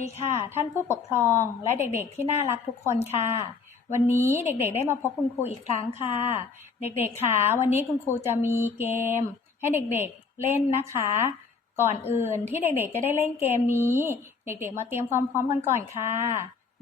ดีค่ะ ท่านผู้ปกครองและเด็กๆที่น่ารักทุกคนค่ะ วันนี้เด็กๆได้มาพบคุณครูอีกครั้งค่ะ เด็กๆคะวันนี้คุณครูจะมีเกม ให้เด็กๆเล่นนะคะ ก่อนอื่นที่เด็กๆจะได้เล่นเกมนี้ เด็กๆมาเตรียมความพร้อมกันก่อนค่ะ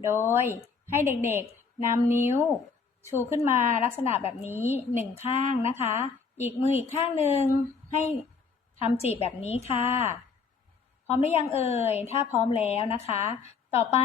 โดยให้เด็กๆนำนิ้ว ชูขึ้นมาลักษณะแบบนี้หนึ่งข้างนะคะ อีกมืออีกข้างหนึ่งให้ทำจีบแบบนี้ค่ะ ร้อมหรือยังเอ่ย ถ้าพร้อมแล้วนะคะ ต่อไป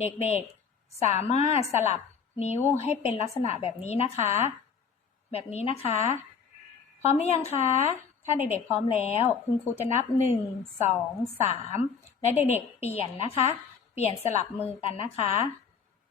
เด็กๆสามารถสลับนิ้วให้เป็นลักษณะแบบนี้นะคะ แบบนี้นะคะ พร้อมหรือยังคะ ถ้าเด็กๆพร้อมแล้ว คุณครูจะนับ 1 2 3 และเด็กๆเปลี่ยนนะคะ เปลี่ยนสลับมือกันนะคะ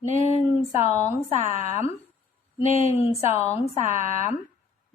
1 2 3 1 2 3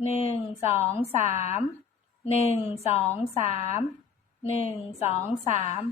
1 2 3 1 2 3 หนึ่งสองสาม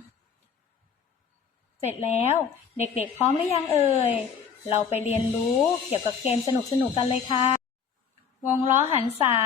เสร็จแล้วเด็กๆพร้อมหรือยังเอ่ย เราไปเรียนรู้เกี่ยวกับเกมสนุกๆกันเลยค่ะ วงล้อหันษา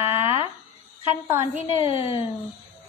ขั้นตอนที่หนึ่ง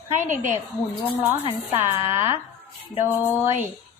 ให้เด็กๆหมุนวงล้อหันษา โดย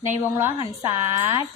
ในวงล้อหันษา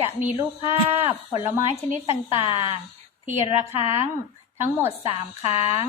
จะมีรูปภาพผลไม้ชนิดต่างๆ ทีละครั้งทั้งหมด 3 ครั้ง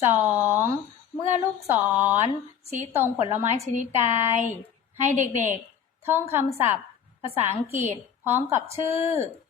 2. เมื่อลูกศรชี้ตรงผลไม้ชนิดใด ให้เด็กๆ ท่องคำศัพท์ ภาษาอังกฤษพร้อมกับชื่อ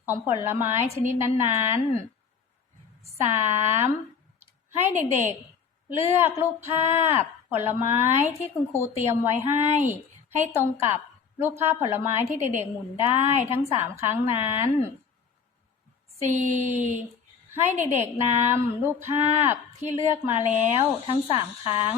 ของผลไม้ชนิดนั้นๆ 3. ให้เด็กๆ เลือกรูปภาพ ผลไม้ที่คุณครูเตรียมไว้ให้ ให้ตรงกับรูปภาพผลไม้ที่เด็กๆ หมุนได้ทั้ง 3 ครั้งนั้น 4. ให้เด็กๆนำรูปภาพที่เลือกมาแล้วทั้ง 3 ครั้ง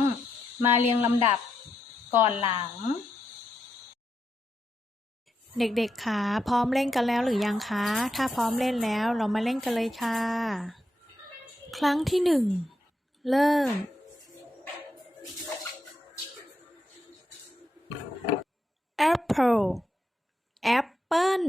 มาเรียงลำดับก่อนหลัง เด็กๆคะพร้อมเล่นกันแล้วหรือยังคะ ถ้าพร้อมเล่นแล้วเรามาเล่นกันเลยค่ะ ครั้งที่หนึ่งเริ่ม Apple Apple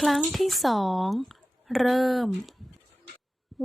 ครั้งที่สอง เริ่ม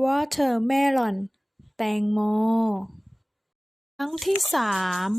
Watermelon แตงโม ครั้งที่สาม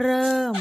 เริ่ม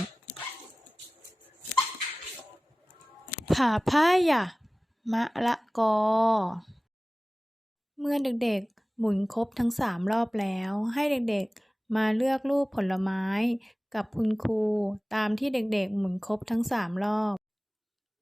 ผ่าพายะมะละกอ เมื่อเด็กๆ หมุนครบทั้งสามรอบแล้ว ให้เด็กๆ มาเลือกรูปผลไม้กับคุณครูตามที่เด็กๆ หมุนครบทั้งสามรอบ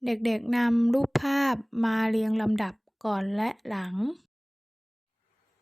เด็กๆนำรูปภาพมาเรียงลำดับ ก่อนและหลัง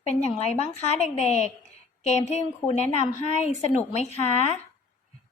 เป็นอย่างไรบ้างคะเด็กๆ เกมที่คุณครูแนะนำให้สนุกไหมคะ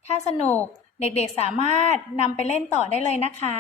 ถ้าสนุกเด็กๆสามารถนำไปเล่นต่อได้เลยนะคะ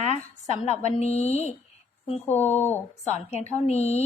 สำหรับวันนี้ คุณครูสอนเพียงเท่านี้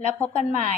แล้วพบกันใหม่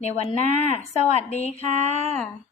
ในวันหน้า สวัสดีค่ะ